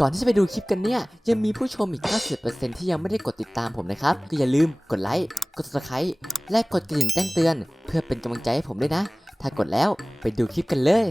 ก่อนที่จะไปดูคลิปกันเนี่ย ยังมีผู้ชมอีก 90%ที่ยังไม่ได้กดติดตามผมนะครับ ก็อย่าลืมกดไลค์ กด subscribe และกดกระดิ่งแจ้งเตือน เพื่อเป็นกำลังใจให้ผมด้วยนะ ถ้ากดแล้วไปดูคลิปกันเลย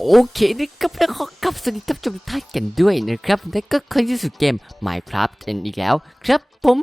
โอเคนะครับแล้วขอกลับสวัสดีท่านผู้ชมทุกท่านกันด้วยนะครับและก็เคยที่สุดเกม Minecraft กันอีกแล้ว ครับผม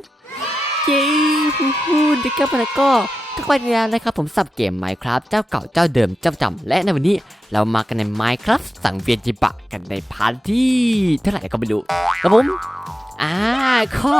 เย้ฮู้ฮู้นะครับแล้วก็ ทุกวันนี้นะครับผมสับเกม Minecraft เจ้าเก่าเจ้าเดิมเจ้าจำและในวันนี้เรามากันใน Minecraft สังเวียนจิบะกันในพาร์ทที่เท่าไหร่ก็ไม่รู้ครับผมอ่าก็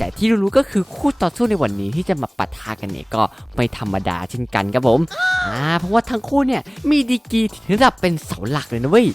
แต่ที่รู้ๆก็คือคู่ต่อสู้ในวันนี้ที่จะมาปะทะกันเนี่ยก็ไม่ธรรมดาเช่นกันครับผมอ่าเพราะว่าทั้งคู่เนี่ยมีดีกรีถึงระดับเป็นเสาหลักเลยนะเว้ย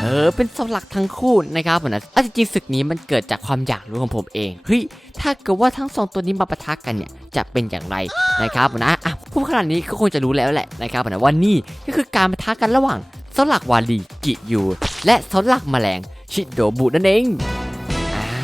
เออเป็นเสาหลักทั้งคู่นะครับผมนะอาจริงศึกนี้มันเกิดจากความอยากรู้ของผมเองเฮ้ยถ้าเกิดว่าทั้งสองตัวนี้มาปะทะกันเนี่ยจะเป็นอย่างไรนะครับผมนะอะพูดขนาดนี้ก็คงจะรู้แล้วแหละนะครับผมนะว่านี่ก็คือการปะทะกันระหว่างเสาหลักวาลีกิยูและเสาหลักแมลงชิโดบุนั่นเอง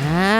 อ่า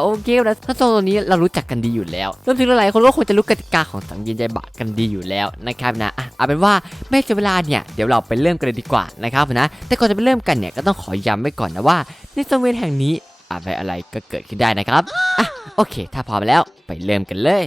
โอเคแล้วถ้าโซนตัวนี้เรารู้จักกันดีอยู่แล้วรวมถึงหลายๆคนก็คงจะรู้กติกาของสังเวียนใจบะกันดีอยู่แล้วนะครับนะอะเอาเป็นว่าไม่เสียเวลาเนี่ยเดี๋ยวเราไปเริ่มกันเลยดีกว่านะครับนะแต่ก่อนจะไปเริ่มกันเนี่ยก็ต้องขอย้ำไว้ก่อนนะว่าในสังเวียนแห่งนี้อะไรอะไรก็เกิดขึ้นได้นะครับอะโอเค ถ้าพร้อมแล้วไปเริ่มกันเลย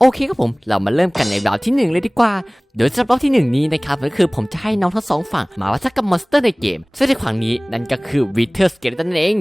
โอเคครับผม เรามาเริ่มกันในราวที่หนึ่งเลยดีกว่า โดยสำหรับรอบที่หนึ่งนี้นะครับก็คือผมจะให้น้องทั้งสองฝั่งมาวัดกับมอนสเตอร์ในเกมซึ่งในครั้งนี้นั่นก็คือวิเทอร์สเกเลตันเอง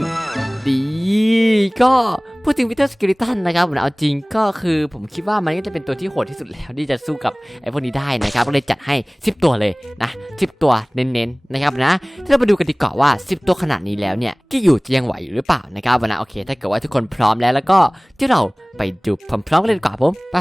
ดี ก็พูดถึงวิเทอร์สกเลตันนะครับผมเอาจริงก็คือผมคิดว่ามันก็จะเป็นตัวที่โหดที่สุดแล้วที่จะสู้กับไอ้พวกนี้ได้นะครับก็เลยจัดให้ 10 ตัวเลยนะ10 ตัวเน้นๆนะครับนะถ้าเราไปดูกันดีกว่าว่า 10 ตัวขนาดนี้แล้วเนี่ยกี่อยู่จะยังไหวอยู่หรือเปล่านะครับวันนะโอเค ถ้าเกิดว่าทุกคนพร้อมแล้วแล้วก็ที่เราไปดูพร้อมๆกันเลยดีกว่าผมไป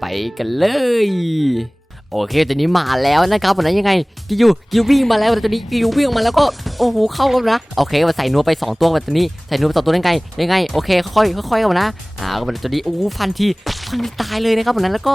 ไปกันเลย โอเคตอนนี้มาแล้วนะครับวันนั้นยังไงกิยูกิยูวิ่งมาแล้วตอนนี้กิยูวิ่งมาแล้วก็โอ้โหเข้ากันนะโอเคมาใส่นัวไป 2 ตัววันตอนนี้ใส่นัวไปสองตัวยังไงยังไงโอเคค่อยๆค่อยๆกันนะอ่าก็วันตัวนี้โอ้โหฟันทีฟันทีตายเลยนะครับวันนั้นแล้วก็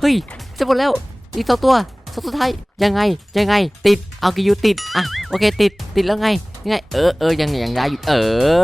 เฮ้ยจะหมดแล้วอีกสองตัวสองสุดท้ายยังไงยังไง ติดเอากิยูติดอะโอเคติดติดแล้วไงยังไงเออเออยังยังได้อยู่เอ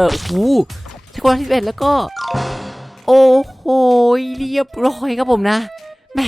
อโอ้โหที่คนที่เอ็ดแล้วก็ โอ้โหเรียบร้อยครับผมนะแม่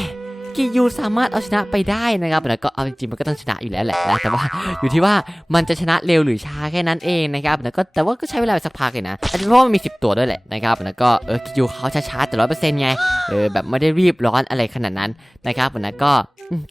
กิยูสามารถเอาชนะไปได้นะครับแล้วก็เอาจริงๆมันก็ต้องชนะอยู่แล้วแหละนะแต่ว่าอยู่ที่ว่ามันจะชนะเร็วหรือช้าแค่นั้นเองนะครับแล้วก็แต่ว่าก็ใช้เวลาสักพักเลยนะอาจจะเป็นเพราะมันมี 10 ตัวด้วยแหละนะครับแล้วก็เออกิยูเขาช้าๆแต่ร้อยเปอร์เซ็นต์ไงเออแบบไม่ได้รีบร้อนอะไรขนาดนั้นนะครับแล้วก็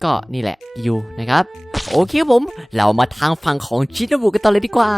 ก็นี่แหละกิยูนะครับโอเคผม เรามาทางฝั่งของชินบุกันต่อเลยดีกว่า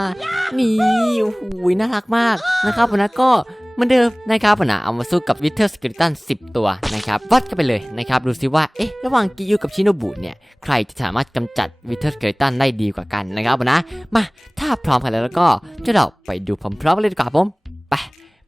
นี่โอ้โหน่ารักมากนะครับแล้วก็ เหมือนเดิมนะครับนะเอามาสู้กับวิเทอร์สกิลตัน10 ตัวนะครับวัดกันไปเลยนะครับดูซิว่าเอ๊ะระหว่างกิยูกับชิโนบุเนี่ยใครจะสามารถกำจัดวิเทอร์สกิลตันได้ดีกว่ากันนะครับนะมาถ้าพร้อมกันแล้วแล้วก็เดี๋ยวเราไปดูพร้อมๆกันเลยดีกว่าผมไป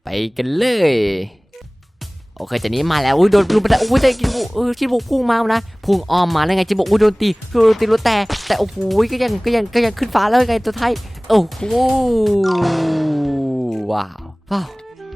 ไปกันเลยโอเคจากนี้มาแล้วอุ้ยโดนลุมไปแล้วอุ้ยแต่กินบุเออชินบุพุ่งมานะพุ่งอ้อมมาแล้วไงจินบุอุ้ยโดนตีโดนตีรถแต่แต่โอ้โหก็ยังก็ยังก็ยังขึ้นฟ้าแล้วไงตัวไทยโอ้โหว้าวว้าว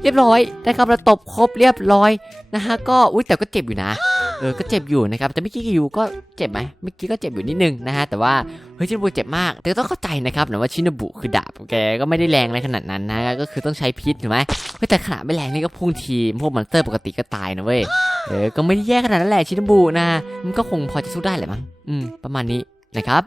เรียบร้อยนะครับเราตบครบเรียบร้อยนะฮะก็อุ้ยแต่ก็เจ็บอยู่นะเออก็เจ็บอยู่นะครับแต่เมื่อกี้กิวก็เจ็บไหมเมื่อกี้ก็เจ็บอยู่นิดนึงนะฮะแต่ว่าเฮ้ยชินบุเจ็บมากแต่ต้องเข้าใจนะครับนะว่าชินบุคือดาบแกก็ไม่ได้แรงอะไรขนาดนั้นนะก็คือต้องใช้พิษถูกไหมเฮ้ยแต่ขนาดไม่แรงนี่ก็พุ่งทีพวกมอนสเตอร์ปกติก็ตายนะเว้ยเออก็ไม่ได้แย่ขนาดนั้นแหละชินบุนะมันก็คงพอจะสู้ได้แหละมั้งอืมประมาณนี้นะครับ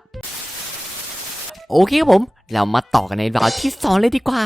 โอเคครับผม เรามาต่อกันในราวที่ 2 เลยดีกว่า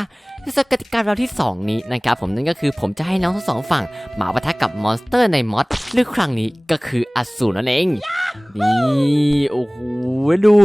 สกติการราวที่ 2 นี้นะครับผมนั่นก็คือผมจะให้น้องทั้งสองฝั่งมาปะทะกับมอนสเตอร์ในมอสหรือครั้งนี้ก็คืออสูรนั่นเอง นี่ โอ้โหดู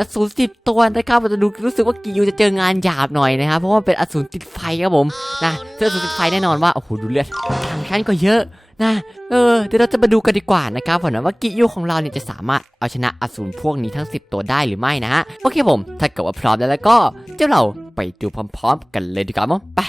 อสูรสิบตัวนะครับมันจะดูรู้สึกว่ากิยูจะเจองานหยาบหน่อยนะครับเพราะว่าเป็นอสูรติดไฟครับผมนะเจออสูรติดไฟแน่นอนว่าโอ้โหดูเลือดทางชั้นก็เยอะนะเออเดี๋ยวเราจะมาดูกันดีกว่านะครับผมนะว่ากิยูของเราเนี่ยจะสามารถเอาชนะอสูรพวกนี้ทั้ง 10 ตัวได้หรือไม่นะฮะโอเคผม ถ้าเกิดว่าพร้อมแล้วแล้วก็เจ้าเราไปดูพร้อม ๆ กันเลยดีกว่ามั้งไป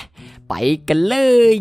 ไปกันเลย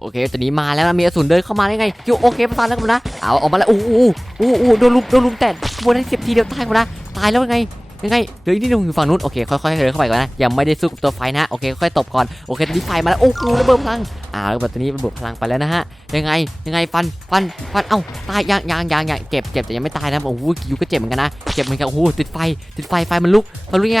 โอเคตอนนี้มาแล้วนะมีอสูรเดินเข้ามาได้ไงยูโอเคประสานแล้วกันนะเอาออกมาแล้วโอ้โหโอ้โหโดนลุมโดนลุมแต่บนได้สิบทีเดียวตายหมดนะตายแล้วไงยังไงเดี๋ยวอีกนิดนึงอยู่ฝั่งนู้นโอเคค่อยๆเดินเข้าไปก่อนนะยังไม่ได้สู้กับตัวไฟนะโอเคค่อยตบก่อนโอเคตอนนี้ไฟมาแล้วโอ้โหระเบิดพลังอ่าระเบิดตอนนี้ระเบิดพลังไปแล้วนะฮะยังไงยังไงฟันฟันฟันเอ้าตายยังยังยังยังเจ็บเจ็บแต่ยังไม่ตายนะโอ้โหยูก็เจ็บเหมือนกันนะเจ็บเหมือนกันโอ้โหติดไฟติดไฟไฟมันลุกมันลุกยัง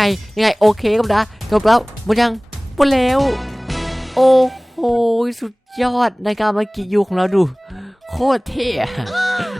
ไงยังไงโอเคครับนะจบแล้วหมดยังหมดแล้วโอ้โหสุด ยอดในการมากิยูของเราดู โคตรเท่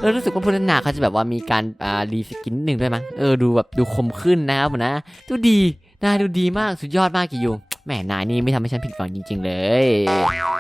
เออรู้สึกว่าพุทธนาเขาจะแบบว่ามีการอ่ารีสกินหนึ่งด้วยมั้งเออดูแบบดูคมขึ้นนะครับผมนะดูดีนาดูดีมากสุดยอดมากกิยูแหม่นายนี่ไม่ทำให้ฉันผิดหวังจริง ๆ เลย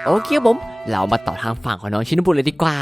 โอเคครับผม เรามาต่อทางฝั่งของน้องชินบุเลยดีกว่า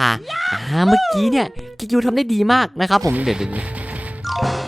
อ่าเมื่อกี้เนี่ยกิยูทำได้ดีมากนะครับผมเดี๋ยวเดี๋ยวเดี๋ยว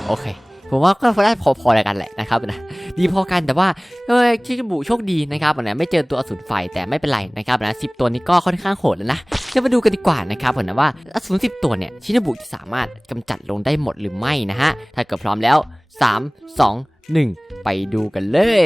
โอเค ผมว่าก็ได้พอๆแล้วกันแหละนะครับนะ ดีพอกันแต่ว่าเออชินบุโชคดีนะครับนะไม่เจอตัวอสูรไฟแต่ไม่เป็นไรนะครับนะสิตัวนี้ก็ค่อนข้างโหดแล้วนะจะมาดูกันดีกว่านะครับผมนะว่าอสูรสิบตัวเนี่ยชินบุจะสามารถกำจัดลงได้หมดหรือไม่นะฮะถ้าเกิดพร้อมแล้ว 3 2 1 ไปดูกันเลย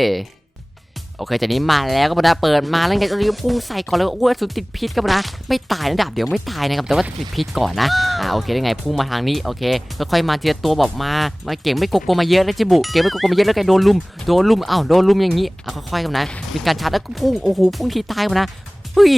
โอเคจากนี้มาแล้วก็บรรดาเปิดมาแล้วไงตอนนี้พุ่งใส่ก่อนเลยโอ้ยอสูรติดพิษก็บรรดาไม่ตายนะดาบเดี๋ยวไม่ตายนะครับแต่ว่าติดพิษก่อนนะอ่าโอเคได้ไงพุ่งมาทางนี้โอเคค่อยๆมาทีละตัวบอกมามาเก่งไม่โกโกมาเยอะแล้วจิบุเก่งไม่โกโกมาเยอะแล้วแกโดนลุมโดนลุมอ้าวโดนลุมอย่างนี้อะค่อยๆกันนะมีการชาร์จแล้วก็พุ่งโอ้โหพุ่งทีตายมานะเฮ้ย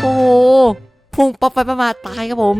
โอ้พุ่งปั๊บไปปั๊บมาตายครับผม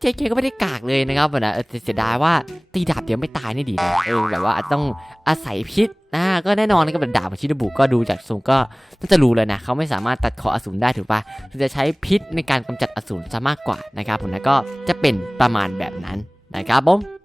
เจเคก็ไม่ได้กากเลยนะครับนะเสียดายว่าตีดาบเดี๋ยวไม่ตายนี่ดีนะเออแบบว่าอาจต้องอาศัยพิษนะก็แน่นอนนะครับดาบของชิโนบุก็ดูจากทรงก็น่าจะรู้เลยนะเขาไม่สามารถตัดคออสูรได้ถูกปะจะใช้พิษในการกำจัดอสูรซะมากกว่านะครับผมนะก็จะเป็นประมาณแบบนั้นนะครับผม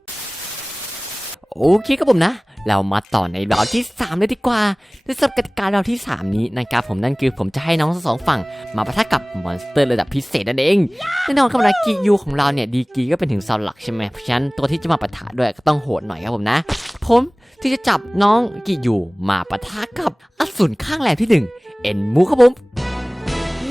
โอเคครับผมนะ เรามาต่อในราวที่ 3 เลยดีกว่าในสำหรับกติการราวที่ 3 นี้นะครับผมนั่นคือผมจะให้น้องทั้งสองฝั่ง มาปะทะกับมอนสเตอร์ระดับพิเศษนั่นเองแน่นอนครับนะกียูของเราเนี่ยดีกีก็เป็นถึงเสาหลักใช่ไหมเพราะฉะนั้นตัวที่จะมาปะทะด้วยก็ต้องโหดหน่อยครับผมนะ ผมที่จะจับน้องกิยูมาปะทะกับอสูรข้างแหลมที่หนึ่งเอ็นมูครับผม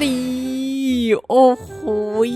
นี่โอ้โหย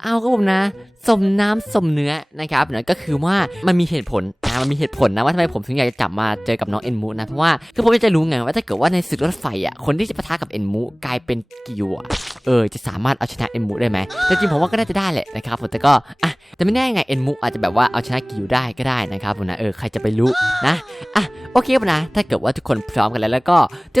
เอาครับผมนะ สมน้ำสมเนื้อนะครับนั่นก็คือว่ามันมีเหตุผล นะมันมีเหตุผลนะว่าทำไมผมถึงอยากจะจับมาเจอกับน้องเอ็นมูนะเพราะว่าคือผมอยากจะรู้ไงว่าถ้าเกิดว่าในศึกรถไฟอะคนที่จะปะทะกับเอ็นมูกลายเป็นกิยูอะเออจะสามารถเอาชนะเอ็นมูได้ไหมแต่จริงผมว่าก็น่าจะได้แหละนะครับผมแต่ก็อะแต่ไม่แน่ไงเอ็นมูอาจจะแบบว่าเอาชนะกิยูได้ก็ได้นะครับผมนะเออใครจะไปรู้นะอะโอเคผมนะถ้าเกิดว่าทุกคนพร้อมกันแล้วแล้วก็เดี๋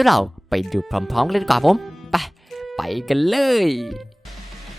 ยวเราไปดูพร้อมๆกันเลยดีกว่าผมไปไปกันเลย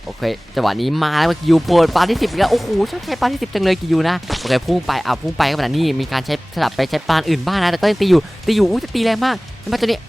โอเคจังหวะนี้มาแล้วกิยูโพดปาที่สิบแล้วโอ้โหชอบใช้ปาที่สิบจังเลยกิยูนะโอเคพุ่งไปเอาพุ่งไปก็แบบนี้มีการใช้สลับไปใช้ปานอื่นบ้างนะแต่ก็ยังตีอยู่ตีอยู่อุ้ยจะตีแรงมากเห็นไหมตัวนี้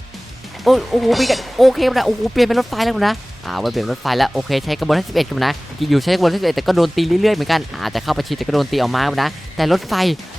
โอ้โหมีกันโอเคนะโอ้โหเปลี่ยนเป็นรถไฟแล้วนะอ่าว่าเปลี่ยนรถไฟแล้วโอเคใช้กระบวนท่าสิบเอ็ดกันนะกิยูใช้กระบวนท่าสิบเอ็ดแต่ก็โดนตีเรื่อยๆเหมือนกันอาจจะเข้าประชิดแต่ก็โดนตีออกมานะแต่รถไฟ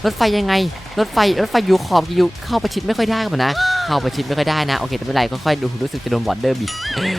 รถไฟยังไง รถไฟรถไฟอยู่ขอบกิยูเข้าประชิดไม่ค่อยได้กันนะ เข้าประชิดไม่ค่อยได้นะโอเคแต่ไม่เป็นไรค่อยๆดูรู้สึกจะโดนบอร์ดเดอร์บี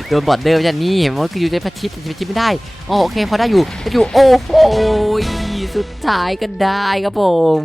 โดนบอร์ดเดอร์จะนี่มันว่าคืออยู่ในประชิดแต่ประชิดไม่ได้อ๋อโอเคพอได้อยู่ได้อยู่โอ้โหสุดท้ายก็ได้ครับผม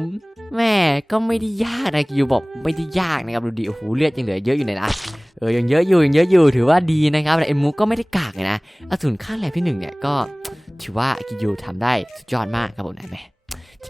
แม่ก็ไม่ได้ยากนะกิวบอกไม่ได้ยากนะครับดูดิโอ้โหเลือดยังเหลือเยอะอยู่เลยนะเออยังเยอะอยู่ยังเยอะอยู่ถือว่าดีนะครับแต่เอ็มมูก็ไม่ได้กากเลยนะอสูรข้างแหลมที่หนึ่งเนี่ยก็ถือว่ากิยูทำได้สุดยอดมากครับผมนะแม่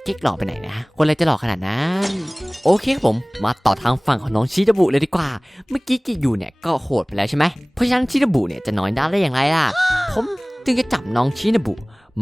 ก๊กหล่อไปไหนนะ คนอะไรจะหล่อขนาดนั้น โอเคครับผม มาต่อทางฝั่งของน้องชิดาบุเลยดีกว่า เมื่อกี้กิยูเนี่ยก็โหดไปแล้วใช่ไหม เพราะฉะนั้นชิดาบุเนี่ยจะน้อยได้ได้อย่างไรล่ะ ผมจึงจะจับน้องชิดาบุ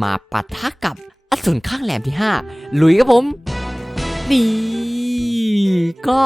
มาปะทะกับอสูรข้างแหลมที่ 5 ลุยครับผม นี่ก็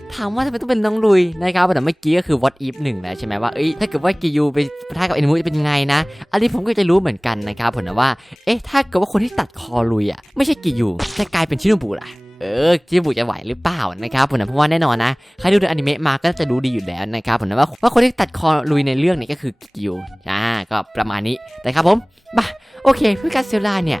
ถามว่าทำไมต้องเป็นน้องลุยนะครับแต่เมื่อกี้ก็คือ what if หนึ่งแล้วใช่ไหมว่าเอ้ยถ้าเกิดว่ากิยูไปปะทะกับเอ็นมูจะเป็นยังไงนะ อันนี้ผมก็จะรู้เหมือนกันนะครับผมนะว่าเอ๊ะถ้าเกิดว่าคนที่ตัดคอลุยอะไม่ใช่กิยูจะกลายเป็นชิโนบุล่ะเออจิบุจะไหวหรือเปล่านะครับผมนะเพราะว่าแน่นอนนะ ใครดูอนิเมะมาก็จะรู้ดีอยู่แล้วนะครับผมนะว่าว่าคนที่ตัดคอลุยในเรื่องนี้ก็คือกิวอ่าก็ประมาณนี้นะครับผมมาโอเคเพื่อการเซลลาเนี่ย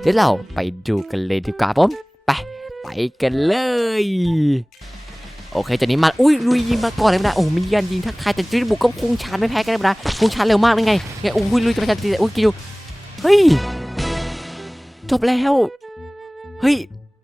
เดี๋ยวเราไปดูกันเลยดีกว่าผม ไป ไปกันเลย โอเคจากนี้มาอุ้ยลุยยิงมาก่อนเลยนะโอ้มีการยิงทักทายแต่จิบุกก็พุ่งชาร์จไม่แพ้กันเลยนะพุ่งชาร์จเร็วมากเลยไงไงโอ้ยลุยจะมาชาร์จตีอุ้ยกิวเฮ้ยจบแล้วเฮ้ย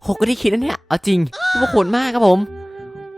หกก็ได้คิดนะเนี่ยเอาจริงว่าโหดมากครับผม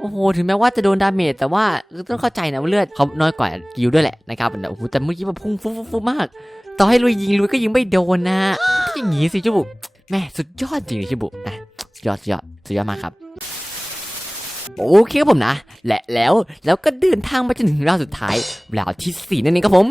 โอ้โหถึงแม้ว่าจะโดนดาเมจแต่ว่าต้องเข้าใจนะว่าเลือดเขาน้อยกว่ากิวด้วยแหละนะครับแต่โอ้โหแต่เมื่อกี้มันพุ่งฟุ๊บฟุ๊ฟุ๊บมากต่อให้ลุยยิงลุยก็ยิงไม่โดนนะอย่างงี้สิชิบุแม่สุดยอดจริงเลยชิบุนะสุดยอดสุดยอดสุดยอดมากครับ โอเคครับผมนะ และแล้วแล้วก็เดินทางมาจนถึงราวสุดท้ายราวที่สี่นั่นเองครับผม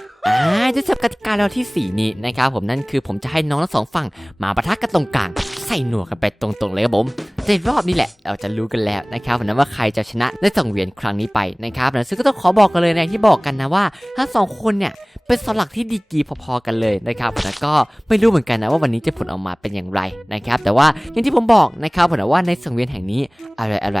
อ่าจะจับกติการเราที่ 4 นี้นะครับผมนั่นคือผมจะให้น้องทั้งสองฝั่งมาปะทะกันตรงกลาง ใส่หนวกกันไปตรงๆเลยครับผมในรอบนี้แหละเราจะรู้กันแล้วนะครับผมนะว่าใครจะชนะในสังเวียนครั้งนี้ไปนะครับนะซึ่งก็ต้องขอบอกกันเลยนะที่บอกกันนะว่าทั้งสองคนเนี่ยเป็นสลักที่ดีกีพอๆกันเลยนะครับแล้วก็ไม่รู้เหมือนกันนะว่าวันนี้จะผลออกมาเป็นอย่างไรนะครับ แต่ว่าอย่างที่ผมบอกนะครับผมนะว่าในสังเวียนแห่งนี้อะไร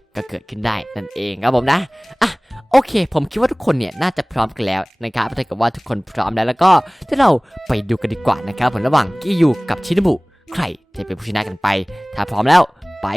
ๆก็เกิดขึ้นได้นั่นเองครับผมนะอะโอเค ผมคิดว่าทุกคนเนี่ยน่าจะพร้อมกันแล้วนะครับถ้าเกิดว่าทุกคนพร้อมแล้วแล้วก็เดี๋ยวเราไปดูกันดีกว่านะครับผมระหว่างกิยูกับชินบุใครจะเป็นผู้ชนะกันไป ถ้าพร้อมแล้ว ไป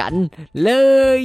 กันเลย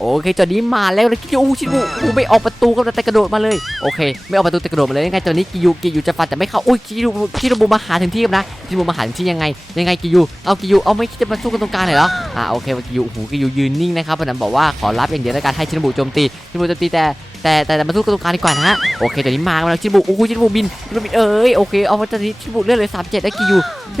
โอเคตอนนี้มาแล้วกิยูชิบุอู้ไม่ออกประตูก็แต่กระโดดมาเลยโอเค ไม่ออกประตูแต่กระโดดมาเลยยังไงตอนนี้กิยูกิยูจะฟันแต่ไม่เข้าอุ้ยกิยูกิยูบุมาหาถึงที่นะกิยูมาหาถึงที่ยังไง ยังไงกิยูเอากิยูเอาไม่คิดจะมาสู้กันตรงกลางเลยเหรออ่าโอเคกิยูโอ้โหกิยูยืนนิ่งนะครับวันนั้นบอกว่าขอรับอย่างเดียวแล้วกันให้ชินบุโจมตีชินบุโจมตีแต่ แต่แต่มาสู้กันตรงกลางดีกว่านะฮะโอเคตอนนี้มาแล้วชินบุโอ้โหชินบุบินชินบุบินเอ้ยโอเคเอาตอนนี้ชินบุเลือดเลยสามเจ็ดได้กิยูทำ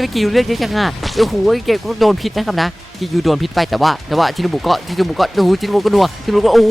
ไมกิยูเลือดเยอะจังอะโอ้โหเกก็โดนพิษนะครับนะกิยูโดนพิษไปแต่ว่าแต่ว่าชินบุก็ชินบุก็ดูชินบุก็นัวชินบุก็โอ้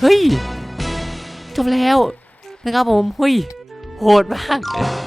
เฮ้ยจบแล้วนะครับผมเฮ้ยโหดมาก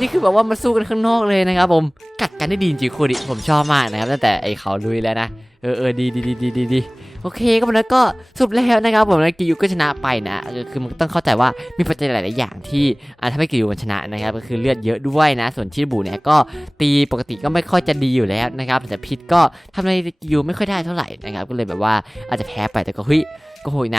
นี่คือแบบว่ามาสู้กันข้างนอกเลยนะครับผม กัดกันได้ดีจริงๆคู่นี้ผมชอบมากนะครับตั้งแต่ไอเขาลุยแล้วนะ เออเออดีดีดีดีดีดี โอเคก็แล้วก็สรุปแล้วนะครับผมกิยูก็ชนะไปนะคือมันต้องเข้าใจว่ามีปัจจัยหลาย ๆ อย่างที่อ่าทำให้กิยูมันชนะนะครับก็คือเลือดเยอะด้วยนะ ส่วนชิบุเนี่ยก็ตีปกติก็ไม่ค่อยจะดีอยู่แล้วนะครับแต่พิษก็ทำอะไรอยู่ไม่ค่อยได้เท่าไหร่นะครับก็เลยแบบว่าอาจจะแพ้ไปแต่ก็เฮ้ยก็โหยน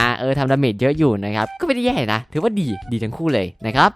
ะเออทำดาเมจเยอะอยู่นะครับก็ไม่ได้แย่นะ ถือว่าดีดีทั้งคู่เลยนะครับ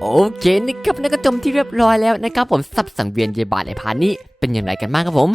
โอเคนะครับนั่นก็จบที่เรียบร้อยแล้วนะครับผมสับสังเวียนเยบาทในพาร์ทนี้เป็นอย่างไรกันบ้างครับผม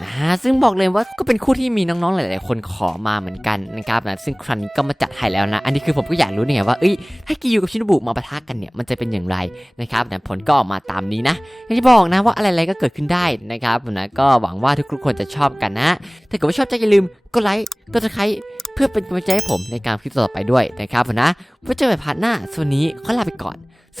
อ่าซึ่งบอกเลยว่าก็เป็นคู่ที่มีน้องๆหลาย ๆ คนขอมาเหมือนกันนะครับนะซึ่งครั้งนี้ก็มาจัดให้แล้วนะ อันนี้คือผมก็อยากรู้เนี่ยว่าเอ้ยถ้ากิยูกับชินบุมาปะทะกันเนี่ยมันจะเป็นอย่างไรนะครับแต่ผลก็ออกมาตามนี้นะอย่างที่บอกนะว่าอะไรๆก็เกิดขึ้นได้นะครับนะก็หวังว่าทุกๆคนจะชอบกันนะถ้าเกิดว่าชอบใจอย่าลืมกดไลค์กดซับสไครต์เพื่อเป็นกำลังใจให้ผมในการคลิปต่อไปด้วยนะครับผมนะไว้เจอกันใหม่พาร์ทหน้าส่วนนี้ขอลาไปก่อน ส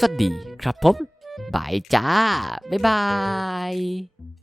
วัสดีครับผมบายจ้าบ๊ายบาย